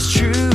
it's true.